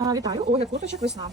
Вітаю, огляд курточок весна.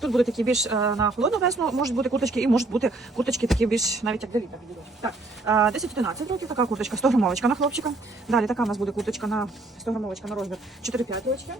Тут будуть такі більш е, на холодну весну, можуть бути курточки, і можуть бути курточки такі більш навіть як до літа підійдуть. Так, е, 10-11 років, така курточка, 100 грамовочка на хлопчика. Далі така у нас буде курточка на 100 грамовочка на розмір 4-5 рочки.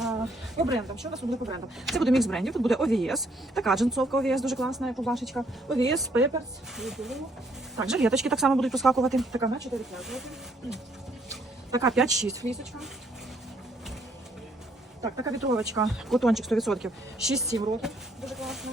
Е, По брендам, що у нас буде по брендам? Це буде мікс брендів, тут буде OVS, така джинсовка OVS, дуже класна, рубашечка, OVS, Peppers, так, жилеточки так само будуть проскакувати, така на 4-5 років. Така 5-6 флісочка. Так, така вітровочка, котончик 100%, 6-7 років, дуже класно.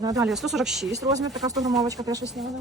Надалі 146 розмір, така 100 грамовочка, теж весняна.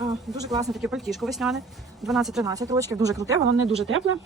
А, дуже класне таке пальтішко весняне, 12-13 років, дуже круте, воно не дуже тепле.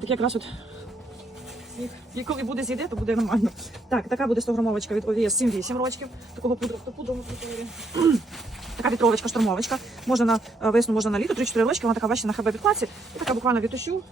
Таке якраз от. І коли буде зійде, то буде нормально. Так, така буде 100 грамовочка від OVS 7-8 років, такого пудру, то пудрому культурі. Така вітровочка, штормовочка. Можна на е, весну, можна на літо, 3-4 рочки, вона така бачите, на ХБ підкладці. І така буквально від.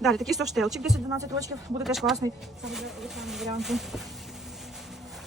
Далі такий софтелчик 10-12 років, буде теж класний. Саме для весняного варіанту.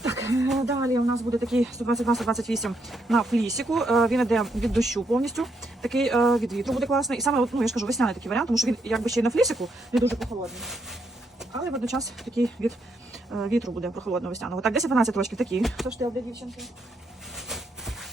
Так, е, далі у нас буде такий 122-128 на флісіку. Е, Він іде від дощу повністю. Такий е, від вітру буде класний. І саме, ну я ж кажу, весняний такий варіант, тому що він якби ще й на флісіку, не дуже прохолодний. Але водночас такий від вітру буде прохолодного весняного. Так, 10-12 років такі. Софтел для дівчинки.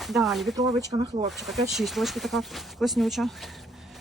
Далі вітровочка на хлопчика, 5-6 рочки така класнюча.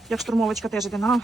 Як штурмовочка теж іде на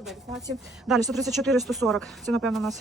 ХБ-15. Далі 134-140. Це, напевно, у нас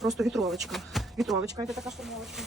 просто вітровочка. Вітровочка, це така штурмовочка.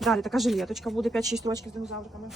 Далі така жилеточка буде 5-6 рочків з динозавриками.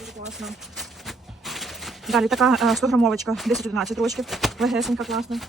Дуже класно. Далі така е, 100 грамовочка, 10-11 рочків. Легесенька, класна.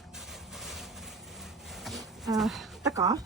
Е, така.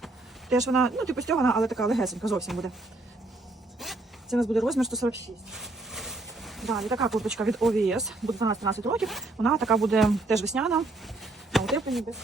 Теж вона, ну, типу стягана, але така легесенька зовсім буде. Це у нас буде розмір 146. Далі така курточка від OVS, буде 12-13 років. Вона така буде теж весняна, на утепленні без.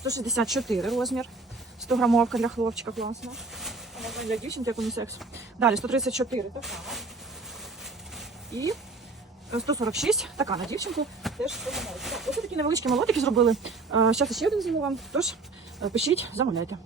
164 розмір. 100 грамовка для хлопчика, класно. А Можна для дівчинки, як унісекс. Далі 134 така. І 146 така на дівчинку. Теж 100 грамовочка. Ось такі невеличкі молотики зробили. Зараз ще один зніму вам. Тож е, пишіть, замовляйте.